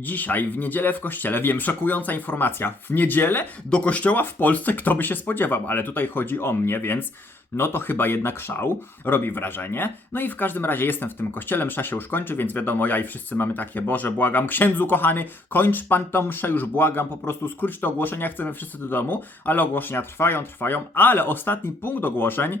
Dzisiaj, w niedzielę w kościele, wiem, szokująca informacja. W niedzielę do kościoła w Polsce kto by się spodziewał, ale tutaj chodzi o mnie, więc no to chyba jednak szał, robi wrażenie. No i w każdym razie jestem w tym kościele, msza się już kończy, więc wiadomo, ja i wszyscy mamy takie, Boże, błagam, księdzu kochany, kończ pan tą mszę, już błagam, po prostu skróć te ogłoszenia, chcemy wszyscy do domu, ale ogłoszenia trwają, trwają, ale ostatni punkt ogłoszeń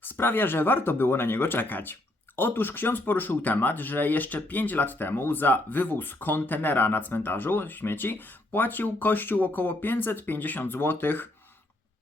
sprawia, że warto było na niego czekać. Otóż ksiądz poruszył temat, że jeszcze 5 lat temu za wywóz kontenera na cmentarzu śmieci płacił kościół około 550 zł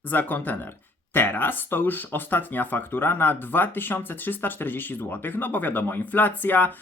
za kontener. Teraz to już ostatnia faktura na 2340 zł, no bo wiadomo, inflacja,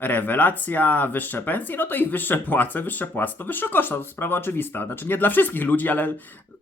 rewelacja, wyższe pensje, no to i wyższe płace, wyższe płace to wyższe koszta, to sprawa oczywista. Znaczy nie dla wszystkich ludzi, ale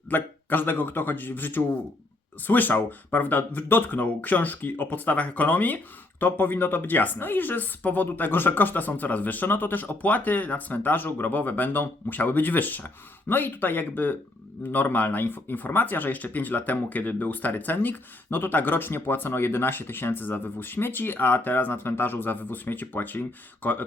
dla każdego, kto choć w życiu słyszał, prawda, dotknął książki o podstawach ekonomii, to powinno to być jasne. No i że z powodu tego, że koszta są coraz wyższe, no to też opłaty na cmentarzu grobowe będą musiały być wyższe. No i tutaj jakby normalna inf- informacja, że jeszcze 5 lat temu, kiedy był stary cennik, no to tak rocznie płacono 11 tysięcy za wywóz śmieci, a teraz na cmentarzu za wywóz śmieci płaci ko-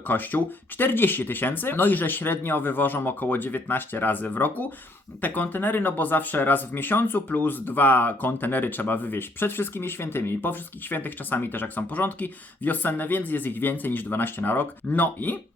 kościół 40 tysięcy. No i że średnio wywożą około 19 razy w roku te kontenery, no bo zawsze raz w miesiącu plus dwa kontenery trzeba wywieźć przed wszystkimi świętymi i po wszystkich świętych, czasami też jak są porządki wiosenne, więc jest ich więcej niż 12 na rok. No i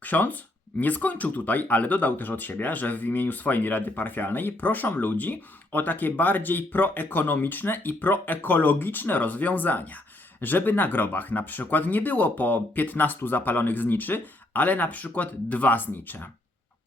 ksiądz nie skończył tutaj, ale dodał też od siebie, że w imieniu swojej rady parafialnej proszą ludzi o takie bardziej proekonomiczne i proekologiczne rozwiązania. Żeby na grobach na przykład nie było po 15 zapalonych zniczy, ale na przykład dwa znicze.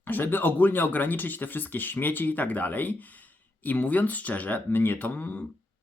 Żeby ogólnie ograniczyć te wszystkie śmieci i tak dalej. I mówiąc szczerze, mnie to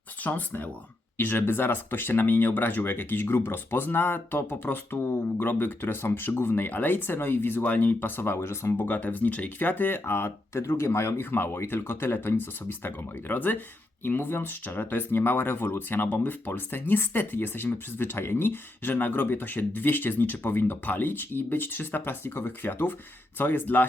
wstrząsnęło. I żeby zaraz ktoś się na mnie nie obraził, jak jakiś grób rozpozna, to po prostu groby, które są przy głównej alejce, no i wizualnie mi pasowały, że są bogate w znicze i kwiaty, a te drugie mają ich mało i tylko tyle to nic osobistego, moi drodzy. I mówiąc szczerze, to jest niemała rewolucja, no bo my w Polsce niestety jesteśmy przyzwyczajeni, że na grobie to się 200 zniczy powinno palić i być 300 plastikowych kwiatów, co jest dla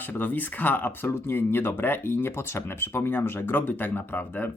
środowiska absolutnie niedobre i niepotrzebne. Przypominam, że groby tak naprawdę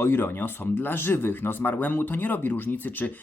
o ironio, są dla żywych. No zmarłemu to nie robi różnicy, czy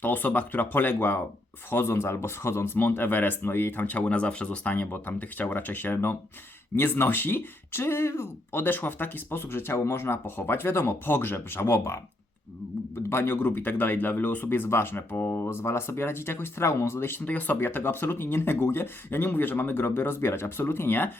to osoba, która poległa wchodząc albo schodząc Mount Everest, no jej tam ciało na zawsze zostanie, bo tam tych ciał raczej się, no, nie znosi, czy odeszła w taki sposób, że ciało można pochować. Wiadomo, pogrzeb, żałoba, dbanie o grób i tak dalej dla wielu osób jest ważne, pozwala sobie radzić jakoś z traumą, z odejściem tej osoby. Ja tego absolutnie nie neguję. Ja nie mówię, że mamy groby rozbierać, absolutnie nie,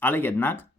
ale jednak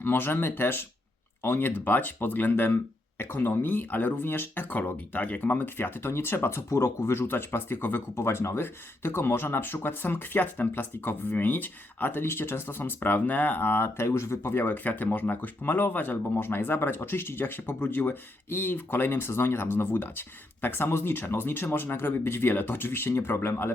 możemy też o nie dbać pod względem ekonomii, ale również ekologii, tak? Jak mamy kwiaty, to nie trzeba co pół roku wyrzucać plastikowe, kupować nowych, tylko można na przykład sam kwiat ten plastikowy wymienić, a te liście często są sprawne, a te już wypowiałe kwiaty można jakoś pomalować, albo można je zabrać, oczyścić jak się pobrudziły i w kolejnym sezonie tam znowu dać. Tak samo znicze. No zniczy może na grobie być wiele, to oczywiście nie problem, ale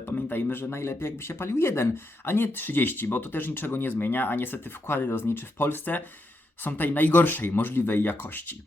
pamiętajmy, że najlepiej jakby się palił jeden, a nie 30, bo to też niczego nie zmienia, a niestety wkłady do zniczy w Polsce są tej najgorszej możliwej jakości.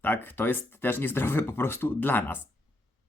Tak, to jest też niezdrowe po prostu dla nas.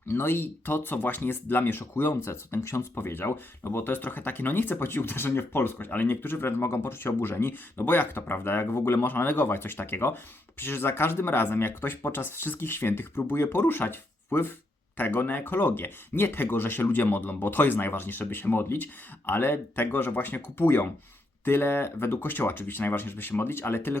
No i to, co właśnie jest dla mnie szokujące, co ten ksiądz powiedział, no bo to jest trochę takie, no nie chcę powiedzieć uderzenie w polskość, ale niektórzy wręcz mogą poczuć się oburzeni, no bo jak to, prawda, jak w ogóle można negować coś takiego? Przecież za każdym razem, jak ktoś podczas wszystkich świętych próbuje poruszać wpływ tego na ekologię. Nie tego, że się ludzie modlą, bo to jest najważniejsze, by się modlić, ale tego, że właśnie kupują tyle, według kościoła oczywiście najważniejsze, żeby się modlić, ale tyle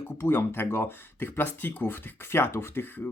kupują tego, tych plastików, tych kwiatów, tych y,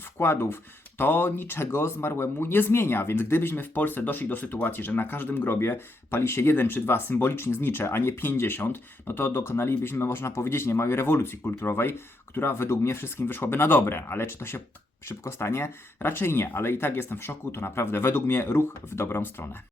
wkładów, to niczego zmarłemu nie zmienia. Więc gdybyśmy w Polsce doszli do sytuacji, że na każdym grobie pali się jeden czy dwa symbolicznie znicze, a nie 50, no to dokonalibyśmy, można powiedzieć, niemałej rewolucji kulturowej, która według mnie wszystkim wyszłaby na dobre. Ale czy to się szybko stanie? Raczej nie, ale i tak jestem w szoku, to naprawdę według mnie ruch w dobrą stronę.